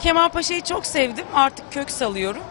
Kemalpaşa'yı çok sevdim. Artık kök salıyorum.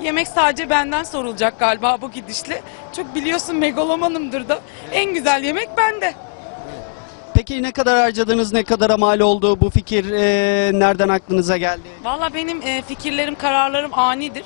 Yemek sadece benden sorulacak galiba bu gidişle. Çok biliyorsun megalomanımdır da. En güzel yemek bende. Peki ne kadar harcadınız, ne kadara mal oldu bu fikir, e, nereden aklınıza geldi? Valla benim e, fikirlerim, kararlarım anidir.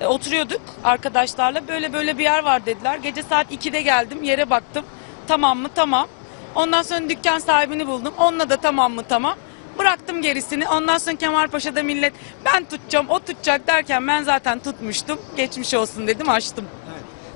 E, oturuyorduk arkadaşlarla. Böyle böyle bir yer var dediler. Gece saat 2'de geldim. Yere baktım. Tamam mı? Tamam. Ondan sonra dükkan sahibini buldum. Onunla da tamam mı? Tamam. Bıraktım gerisini. Ondan sonra Kemalpaşa'da millet ben tutacağım, o tutacak derken ben zaten tutmuştum. Geçmiş olsun dedim, açtım.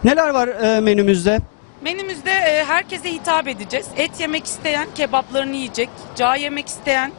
Neler var e, menümüzde? Menümüzde e, herkese hitap edeceğiz. Et yemek isteyen kebaplarını yiyecek. Cağ yemek isteyen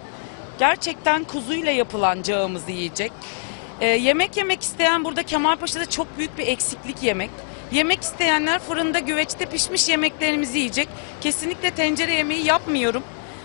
gerçekten kuzuyla yapılan cağımızı yiyecek. E, yemek yemek isteyen burada Kemalpaşa'da çok büyük bir eksiklik yemek. Yemek isteyenler fırında güveçte pişmiş yemeklerimizi yiyecek. Kesinlikle tencere yemeği yapmıyorum.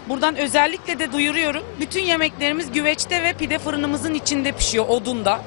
Buradan özellikle de duyuruyorum. Bütün yemeklerimiz güveçte ve pide fırınımızın içinde pişiyor odunda.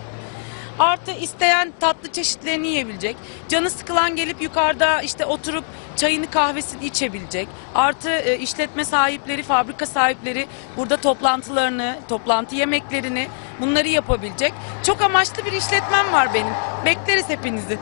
Artı isteyen tatlı çeşitlerini yiyebilecek. Canı sıkılan gelip yukarıda işte oturup çayını kahvesini içebilecek. Artı e, işletme sahipleri, fabrika sahipleri burada toplantılarını, toplantı yemeklerini bunları yapabilecek. Çok amaçlı bir işletmem var benim. Bekleriz hepinizi.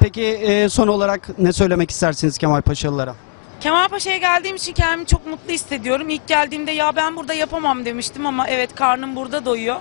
Peki e, son olarak ne söylemek istersiniz Kemal Paşalılara? Kemalpaşa'ya geldiğim için kendimi çok mutlu hissediyorum. İlk geldiğimde ya ben burada yapamam demiştim ama evet karnım burada doyuyor.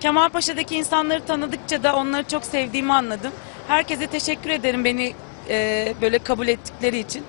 Kemalpaşa'daki insanları tanıdıkça da onları çok sevdiğimi anladım. Herkese teşekkür ederim beni e, böyle kabul ettikleri için.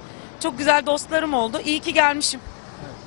Çok güzel dostlarım oldu. İyi ki gelmişim.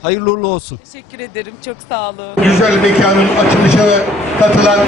Hayırlı uğurlu olsun. Teşekkür ederim. Çok sağ olun. güzel mekanın açılışına katılan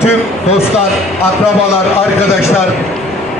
tüm dostlar, akrabalar, arkadaşlar,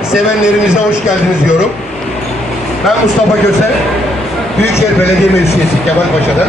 sevenlerimize hoş geldiniz diyorum. Ben Mustafa Köse, Büyükşehir Belediye Meclisi Kemalpaşa'dan.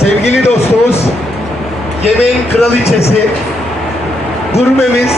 Sevgili dostumuz, yemeğin kraliçesi, gurmemiz,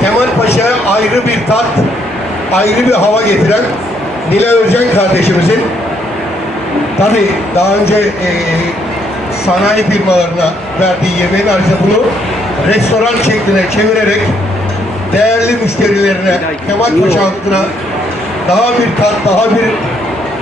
Kemalpaşa'ya ayrı bir tat, ayrı bir hava getiren Nilay Özcan kardeşimizin Tabii daha önce e, sanayi firmalarına verdiği yemeğin haricinde bunu restoran şekline çevirerek değerli müşterilerine, Kemalpaşa halkına daha bir tat, daha bir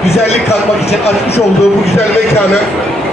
güzellik katmak için açmış olduğu bu güzel mekanı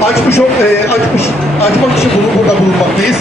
açmış, e, açmış, açmak için bunu burada bulunmaktayız.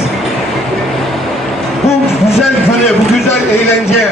Bu güzel günü, bu güzel eğlence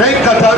renk katan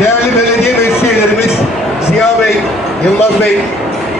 değerli belediye meclis Ziya Bey, Yılmaz Bey,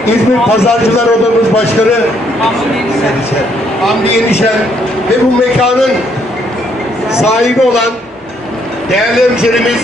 İzmir Pazarcılar Odamız Başkanı Hamdi Yenişen ve bu mekanın sahibi olan değerli hemşerimiz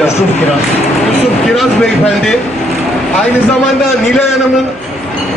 Yusuf Kiraz. Yusuf Kiraz Beyefendi aynı zamanda Nilay Hanım'ın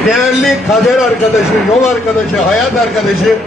değerli kader arkadaşı, yol arkadaşı, hayat arkadaşı,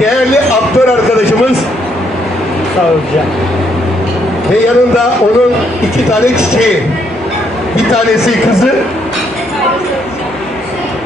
değerli aktör arkadaşımız ve yanında onun iki tane çiçeği. Bir tanesi kızı,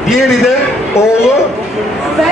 diğeri de oğlu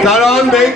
Karahan Bey.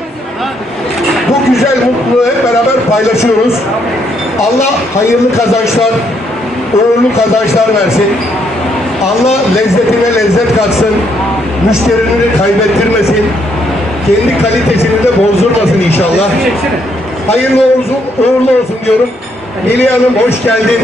Bu güzel mutluluğu hep beraber paylaşıyoruz. Allah hayırlı kazançlar, uğurlu kazançlar versin. Allah lezzetine lezzet katsın. Müşterini kaybettirmesin. Kendi kalitesini de bozdurmasın inşallah. Hayırlı olsun, uğurlu olsun diyorum. Nilay Hanım hoş geldin.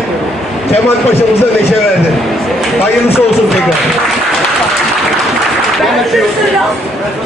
Kemal Paşa'mıza neşe verdin. Hayırlısı olsun tekrar.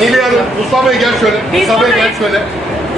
Nilay Hanım, Mustafa Bey gel şöyle. Mustafa Bey gel şöyle.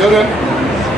Görün.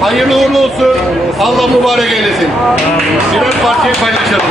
Hayırlı uğurlu olsun. Allah mübarek eylesin. Birer parçayı paylaşalım.